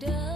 Duh.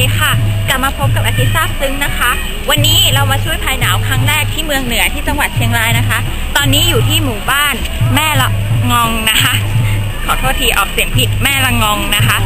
ดีค่ะ กลับมาพบกับอาทิตย์ซาบซึ้งนะคะ วันนี้เรามาช่วยภายหนาวครั้งแรกที่เมืองเหนือที่จังหวัดเชียงรายนะคะ ตอนนี้อยู่ที่หมู่บ้านแม่ละงองนะคะ ขอโทษทีออกเสียงผิดแม่ละงองนะคะ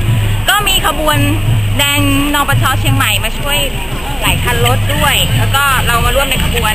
ก็มีขบวนแดงนปชเชียงใหม่มาช่วยหลายคันรถด้วย แล้วก็เรามาร่วมในขบวน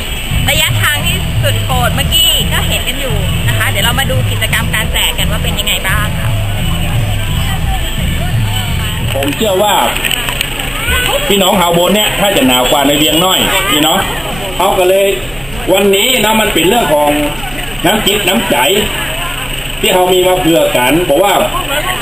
ระยะทางที่สุดโหดเมื่อกี้ก็เห็นกันอยู่นะคะ เดี๋ยวเรามาดูกิจกรรมการแจกกันว่าเป็นยังไงบ้างค่ะผมเชื่อว่า พี่น้องชาบนเนี่ยถ้าจะหนาวกว่าในเวียงน้อยพี่น้องเขาก็เลยวันนี้นะมันเป็นเรื่องของน้ำจิตน้ำใจ ที่เขามีมาเผื่อกันบอกว่า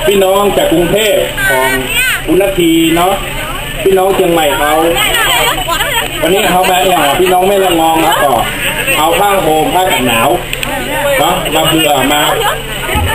พี่น้องจากกรุงเทพของอุณทีเนาะพี่น้องเชียงใหม่เขาวันนี้เขามาอย่างพี่น้องไม่ละงองนะก็เอาผ้าโฮมผ้ากันหนาวเนาะมาเผื่อมา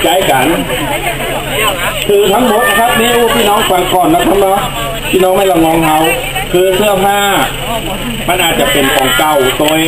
ใจกัน คือทั้งหมดนะครับนี่พี่น้องฟังก่อนนะครับเนาะ พี่น้องไม่ละงองเขาคือเสื้อผ้า มันอาจจะเป็นของเก่าโดย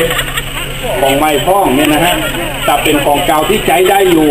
ของไม้พ้องเนี่ยนะฮะแต่เป็นของเก่าที่ใช้ได้อยู่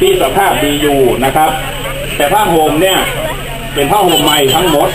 ที่สภาพดีอยู่นะครับ แต่ผ้าห่มเนี่ย เป็นผ้าห่มใหม่ทั้งหมด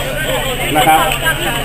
นะครับ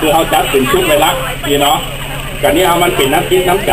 คือเขาจัดเป็นชุดเลยละพี่เนาะกันนี้เอามันเป็นน้ำคิดน้ำใจ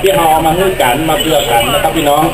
ที่เราเอามาให้กันมาเพื่อกันนะครับพี่น้อง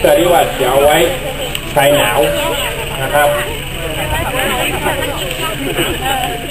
แต่ที่ว่าจะเอาไว้คลายหนาวนะครับ Yeah.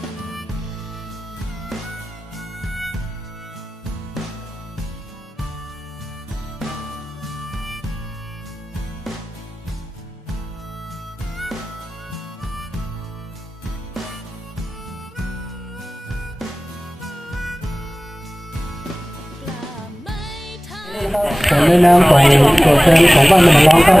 ผมในนามของตัวแทนของบ้านมันร้องครับ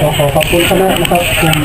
ขอขอขอบคุณคณะนะครับกลุ่ม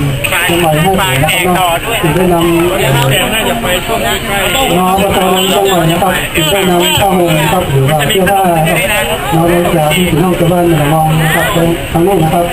เชียงใหม่ให้เสียนะครับที่ได้นำเอ่อน่าจะไปช่วงใกล้นอประจำเชียงใหม่นะครับที่ได้นำข้าวหงนะครับหรือว่าเสื้อผ้าครับนอเลยจากที่ถึงน้องเจ้าบ้านมันร้องนะครับเป็นครั้งนี้นะครับ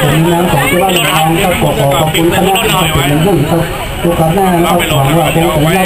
ผมในนามของเจ้าบ้านมันร้องครับขอขอขอบคุณคณะนะครับเป็นรุ่นครับโอกาสหน้านะครับหวังว่าคงจะได้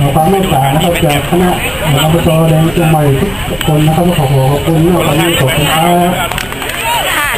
รับความเมตตานะครับจากคณะอบตแดงเชียงใหม่ทุกคนนะครับขอขอขอบคุณมากขอบคุณขอบคุณครับค่ะ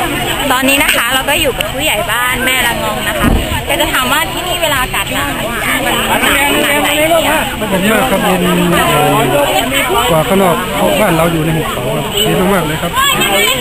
ตอนนี้นะคะเราก็อยู่กับผู้ใหญ่บ้านแม่ละงงนะคะอยากจะถามว่าที่นี่เวลาอากาศหนาวมันหนาวขนาดไหนเนี่ยเย็นมากครับเย็นกว่าข้างนอกเพราะบ้านเราอยู่ในหุบเขาครับเย็นมากๆเลยครับ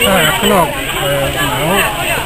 ถ้าข้างนอกหนาว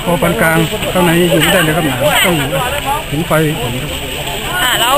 พอปานกลางข้างในอยู่ไม่ได้เลยครับหนาวต้องถึงไฟผมครับ อ่าแล้ว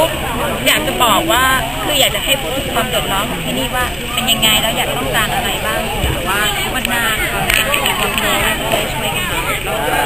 อยากจะบอกว่าคืออยากจะให้พูดถึงความเดือดร้อนของที่นี่ว่าเป็นยังไงแล้วอยากต้องการอะไรบ้างหรือว่าวันหน้าคราวหน้ามีความพร้อมจะช่วยกันมาแล้วก็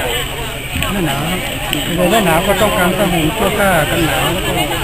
หน้าหนาวในหน้าหนาวก็ต้องการผ้าห่มเสื้อผ้ากันหนาวแล้วก็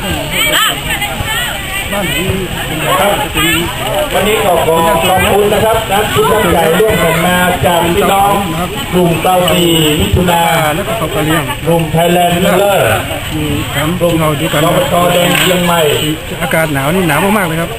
บ้านผมเป็นแบบว่าจะเป็นๆวันนี้ขอขอขอบคุณนะครับนะที่ตั้งใจร่วมกันมาจากพี่น้องกลุ่มเตาดีมิถุนาผ้าแล้วก็เขากระเลียงกลุ่มไทยแลนด์มิลเลอร์อยู่แถมกลุ่มเราด้วยกันกบตแดงเชียงใหม่อากาศหนาวนี่หนาวมากๆเลยครับ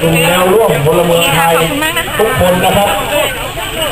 กลุ่มแนวร่วมพลเมืองไทยขอบคุณมากนะคะทุกคนนะครับ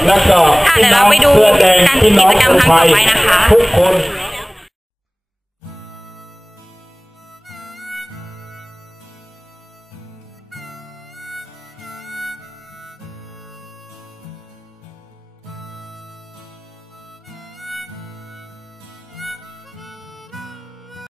แล้วก็ค่ะพี่เดี๋ยวน้อเรางไปดูเสื้อแดงการพี่น้องกิจกรรมคนครั้งไทต่อยไปนะคะทุกคน